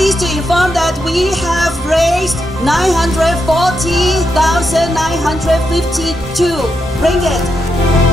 pleased to inform that we have raised 940,952 ringgit.